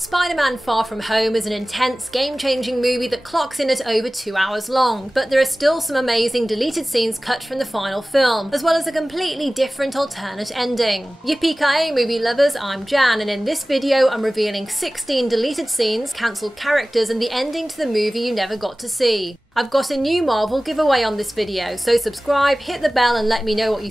Spider-Man Far From Home is an intense, game-changing movie that clocks in at over two hours long, but there are still some amazing deleted scenes cut from the final film, as well as a completely different alternate ending. Yippee-ki-yay movie lovers, I'm Jan, and in this video I'm revealing 16 deleted scenes, cancelled characters, and the ending to the movie you never got to see. I've got a new Marvel giveaway on this video, so subscribe, hit the bell and let me know what you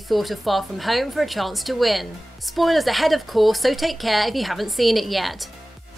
thought of Far From Home for a chance to win. Spoilers ahead of course, so take care if you haven't seen it yet.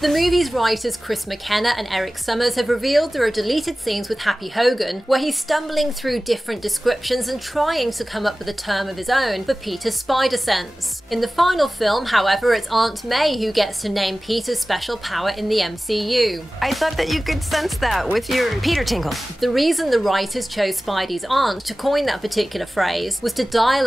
The movie's writers Chris McKenna and Erik Sommers have revealed there are deleted scenes with Happy Hogan where he's stumbling through different descriptions and trying to come up with a term of his own for Peter's spider sense. In the final film, however, it's Aunt May who gets to name Peter's special power in the MCU. I thought that you could sense that with your Peter tingle. The reason the writers chose Spidey's aunt to coin that particular phrase was to dial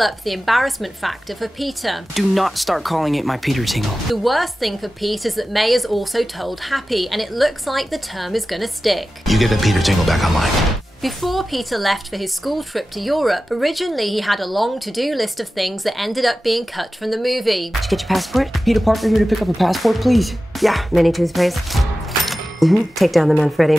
up the embarrassment factor for Peter. Do not start calling it my Peter tingle. The worst thing for Pete is that May is also also told Happy, and it looks like the term is gonna stick. You get the Peter Tingle back online. Before Peter left for his school trip to Europe, originally he had a long to-do list of things that ended up being cut from the movie. Did you get your passport? Peter Parker here to pick up a passport, please. Yeah. Mini toothpaste? Mm-hmm. Take down the Manfredi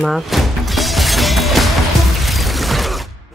mob.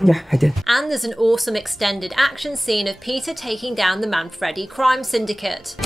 Yeah, I did. And there's an awesome extended action scene of Peter taking down the Manfredi crime syndicate.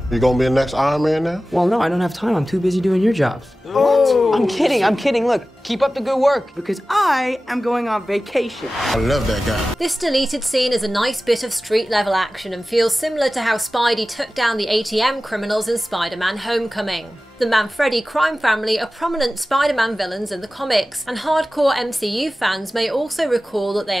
You gonna be the next Iron Man now? Well, no, I don't have time. I'm too busy doing your jobs. What? I'm kidding. I'm kidding. Look, keep up the good work because I am going on vacation. I love that guy. This deleted scene is a nice bit of street level action and feels similar to how Spidey took down the ATM criminals in Spider-Man Homecoming. The Manfredi crime family are prominent Spider-Man villains in the comics, and hardcore MCU fans may also recall that they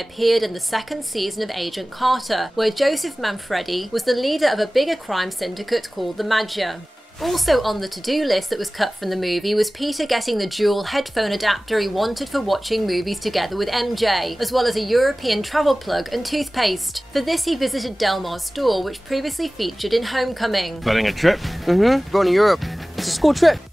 appeared in the second season of Agent Carter, where Joseph Manfredi was the leader of a bigger crime syndicate called the Maggia. Also on the to-do list that was cut from the movie was Peter getting the dual headphone adapter he wanted for watching movies together with MJ, as well as a European travel plug and toothpaste. For this he visited Delmar's store, which previously featured in Homecoming. Planning a trip? Mm-hmm. Going to Europe. It's a school trip.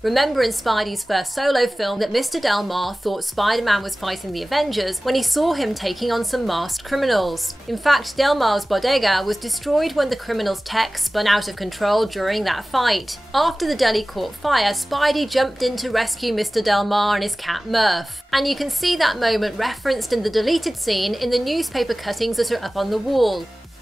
Remember in Spidey's first solo film that Mr. Delmar thought Spider-Man was fighting the Avengers when he saw him taking on some masked criminals. In fact, Delmar's bodega was destroyed when the criminals' tech spun out of control during that fight. After the deli caught fire, Spidey jumped in to rescue Mr. Delmar and his cat Murph. And you can see that moment referenced in the deleted scene in the newspaper cuttings that are up on the wall.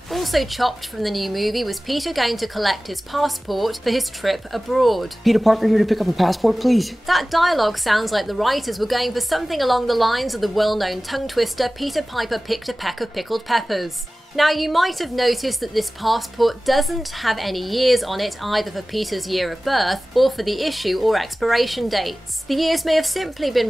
Also chopped from the new movie was Peter going to collect his passport for his trip abroad. Peter Parker here to pick up a passport, please. That dialogue sounds like the writers were going for something along the lines of the well-known tongue twister Peter Piper picked a peck of pickled peppers. Now you might have noticed that this passport doesn't have any years on it either for Peter's year of birth or for the issue or expiration dates. The years may have simply been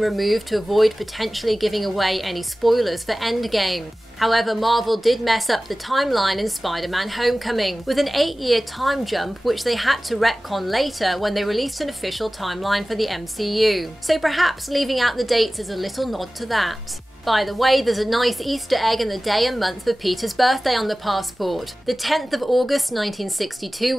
removed to avoid potentially giving away any spoilers for Endgame. However, Marvel did mess up the timeline in Spider-Man Homecoming, with an 8-year time jump which they had to retcon later when they released an official timeline for the MCU. So perhaps leaving out the dates is a little nod to that. By the way, there's a nice Easter egg in the day and month for Peter's birthday on the passport. The 10th of August 1962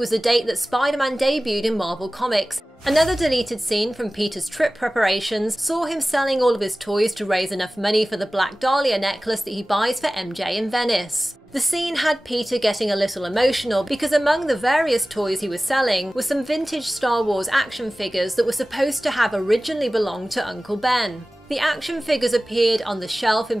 was the date that Spider-Man debuted in Marvel Comics, Another deleted scene from Peter's trip preparations saw him selling all of his toys to raise enough money for the Black Dahlia necklace that he buys for MJ in Venice. The scene had Peter getting a little emotional because among the various toys he was selling were some vintage Star Wars action figures that were supposed to have originally belonged to Uncle Ben. The action figures appeared on the shelf in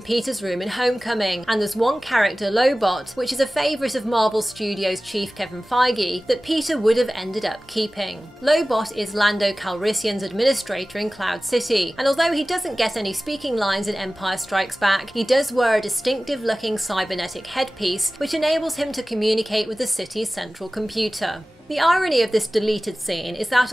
Peter's room in Homecoming, and there's one character, Lobot, which is a favourite of Marvel Studios chief Kevin Feige, that Peter would have ended up keeping. Lobot is Lando Calrissian's administrator in Cloud City, and although he doesn't get any speaking lines in Empire Strikes Back, he does wear a distinctive looking cybernetic headpiece which enables him to communicate with the city's central computer. The irony of this deleted scene is that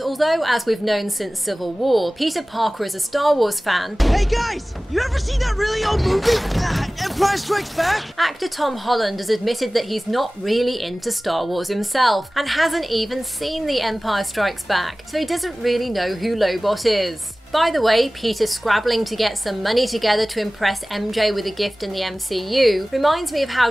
although, as we've known since Civil War, Peter Parker is a Star Wars fan, Hey guys, you ever seen that really old movie? Uh, Empire Strikes Back? Actor Tom Holland has admitted that he's not really into Star Wars himself, and hasn't even seen The Empire Strikes Back, so he doesn't really know who Lobot is. By the way, Peter scrabbling to get some money together to impress MJ with a gift in the MCU reminds me of how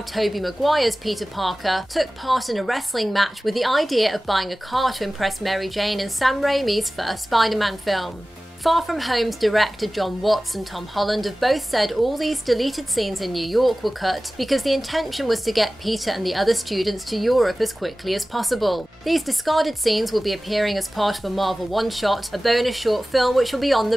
Tobey Maguire's Peter Parker took part in a wrestling match with the idea of buying a car to impress Mary Jane in Sam Raimi's first Spider-Man film. Far From Home's director Jon Watts and Tom Holland have both said all these deleted scenes in New York were cut because the intention was to get Peter and the other students to Europe as quickly as possible. These discarded scenes will be appearing as part of a Marvel one-shot, a bonus short film which will be on the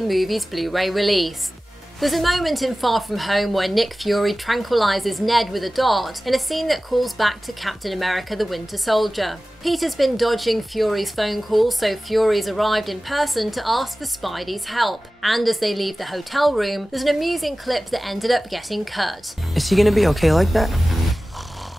movie's Blu-ray release. There's a moment in Far From Home where Nick Fury tranquilizes Ned with a dart in a scene that calls back to Captain America the Winter Soldier. Peter's been dodging Fury's phone call, so Fury's arrived in person to ask for Spidey's help. And as they leave the hotel room, there's an amusing clip that ended up getting cut. Is he gonna be okay like that?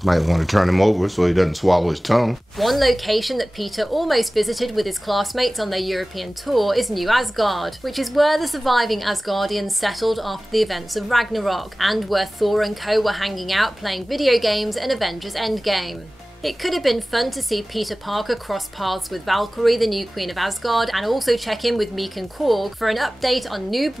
Might want to turn him over so he doesn't swallow his tongue. One location that Peter almost visited with his classmates on their European tour is New Asgard, which is where the surviving Asgardians settled after the events of Ragnarok, and where Thor and co were hanging out playing video games in Avengers Endgame. It could have been fun to see Peter Parker cross paths with Valkyrie, the new Queen of Asgard, and also check in with Miek and Korg for an update on Noob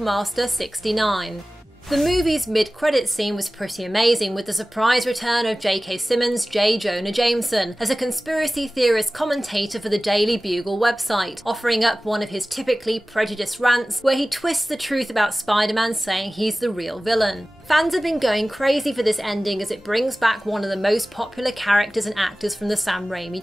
Master 69. The movie's mid-credits scene was pretty amazing with the surprise return of J.K. Simmons' J. Jonah Jameson as a conspiracy theorist commentator for the Daily Bugle website, offering up one of his typically prejudiced rants where he twists the truth about Spider-Man saying he's the real villain. Fans have been going crazy for this ending as it brings back one of the most popular characters and actors from the Sam Raimi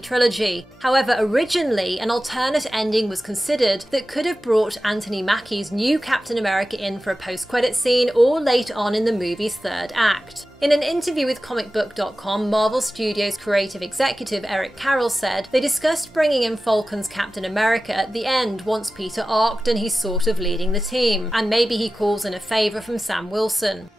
trilogy. However, originally, an alternate ending was considered that could have brought Anthony Mackie's new Captain America in for a post-credit scene or late on in the movie's third act. In an interview with comicbook.com, Marvel Studios creative executive Eric Carroll said they discussed bringing in Falcon's Captain America at the end once Peter arced and he's sort of leading the team, and maybe he calls in a favour from Sam Wilson.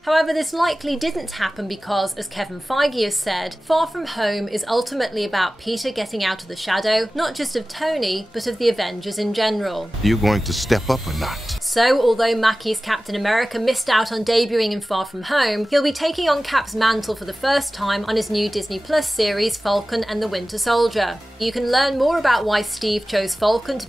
However, this likely didn't happen because, as Kevin Feige has said, Far From Home is ultimately about Peter getting out of the shadow, not just of Tony, but of the Avengers in general. Are you going to step up or not? So, although Mackie's Captain America missed out on debuting in Far From Home, he'll be taking on Cap's mantle for the first time on his new Disney Plus series Falcon and the Winter Soldier. You can learn more about why Steve chose Falcon to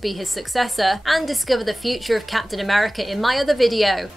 be his successor and discover the future of Captain America in my other video.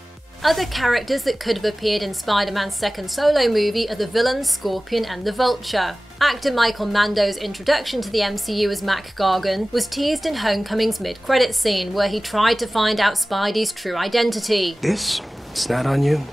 Other characters that could have appeared in Spider-Man's second solo movie are the villain Scorpion and the Vulture. Actor Michael Mando's introduction to the MCU as Mac Gargan was teased in Homecoming's mid-credits scene where he tried to find out Spidey's true identity. This? It's not on you.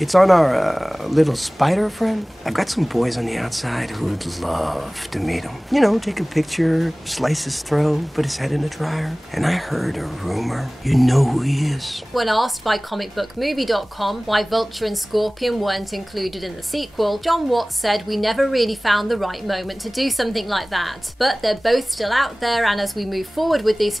It's on our uh, little spider friend. I've got some boys on the outside who'd love to meet him. You know, take a picture, slice his throat, put his head in a dryer. And I heard a rumor. You know who he is. When asked by comicbookmovie.com why Vulture and Scorpion weren't included in the sequel, Jon Watts said we never really found the right moment to do something like that. But they're both still out there and as we move forward with these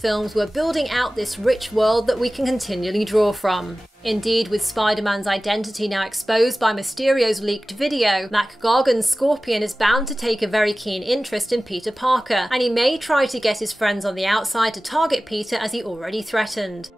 films, we're building out this rich world that we can continually draw from. Indeed, with Spider-Man's identity now exposed by Mysterio's leaked video, Mac Gargan's Scorpion is bound to take a very keen interest in Peter Parker, and he may try to get his friends on the outside to target Peter as he already threatened.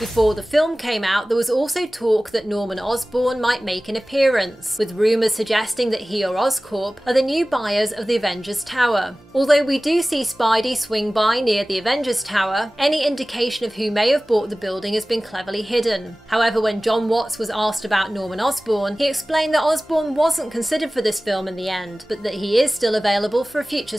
Before the film came out, there was also talk that Norman Osborn might make an appearance, with rumours suggesting that he or Oscorp are the new buyers of the Avengers Tower. Although we do see Spidey swing by near the Avengers Tower, any indication of who may have bought the building has been cleverly hidden. However, when Jon Watts was asked about Norman Osborn, he explained that Osborn wasn't considered for this film in the end, but that he is still available for a future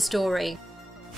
story.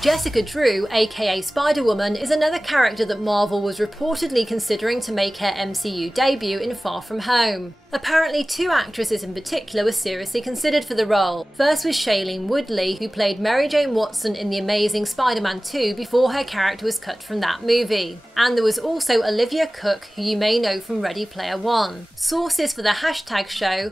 Jessica Drew, aka Spider-Woman, is another character that Marvel was reportedly considering to make her MCU debut in Far From Home. Apparently, two actresses in particular were seriously considered for the role. First was Shailene Woodley, who played Mary Jane Watson in The Amazing Spider-Man 2 before her character was cut from that movie. And there was also Olivia Cooke, who you may know from Ready Player One. Sources for the hashtag show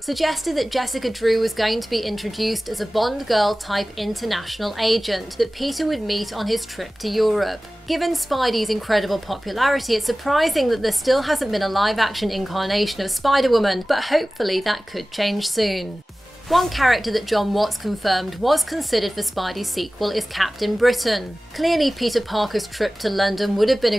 suggested that Jessica Drew was going to be introduced as a Bond girl type international agent that Peter would meet on his trip to Europe. Given Spidey's incredible popularity, it's surprising that there still hasn't been a live action incarnation of Spider-Woman, but hopefully that could change soon. One character that Jon Watts confirmed was considered for Spidey's sequel is Captain Britain. Clearly, Peter Parker's trip to London would have been a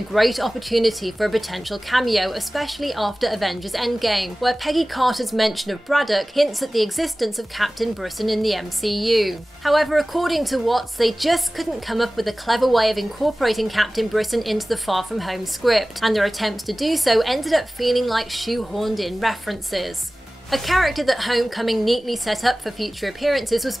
great opportunity for a potential cameo, especially after Avengers Endgame, where Peggy Carter's mention of Braddock hints at the existence of Captain Britain in the MCU. However, according to Watts, they just couldn't come up with a clever way of incorporating Captain Britain into the Far From Home script, and their attempts to do so ended up feeling like shoehorned in references. A character that Homecoming neatly set up for future appearances was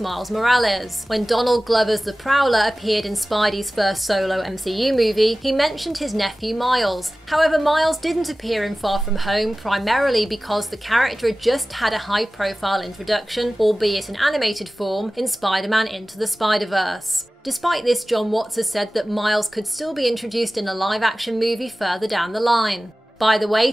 Miles Morales. When Donald Glover's The Prowler appeared in Spidey's first solo MCU movie, he mentioned his nephew Miles. However, Miles didn't appear in Far From Home primarily because the character had just had a high profile introduction, albeit in animated form, in Spider Man Into the Spider Verse. Despite this, Jon Watts has said that Miles could still be introduced in a live action movie further down the line. By the way,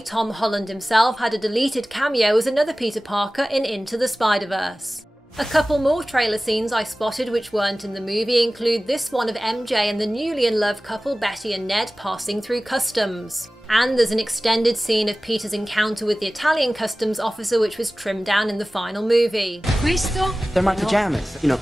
Tom Holland himself had a deleted cameo as another Peter Parker in Into the Spider Verse. A couple more trailer scenes I spotted which weren't in the movie include this one of MJ and the newly in love couple Betty and Ned passing through customs. And there's an extended scene of Peter's encounter with the Italian customs officer which was trimmed down in the final movie. Questo? They're my pajamas. You know,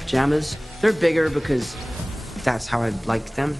pajamas. They're bigger because that's how I like them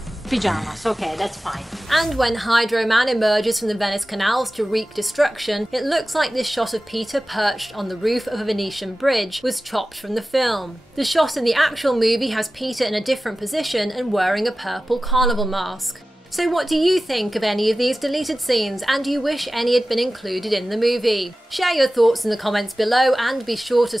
pajamas. Okay, that's fine. And when Hydro Man emerges from the Venice canals to wreak destruction, it looks like this shot of Peter perched on the roof of a Venetian bridge was chopped from the film. The shot in the actual movie has Peter in a different position and wearing a purple carnival mask. So what do you think of any of these deleted scenes and do you wish any had been included in the movie? Share your thoughts in the comments below and be sure to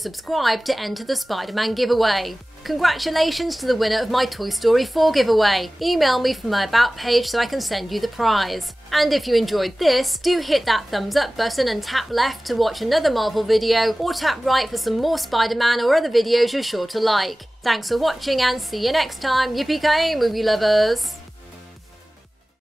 subscribe to enter the Spider-Man giveaway. Congratulations to the winner of my Toy Story 4 giveaway. Email me from my About page so I can send you the prize. And if you enjoyed this, do hit that thumbs up button and tap left to watch another Marvel video or tap right for some more Spider-Man or other videos you're sure to like. Thanks for watching and see you next time, yippee ki movie lovers!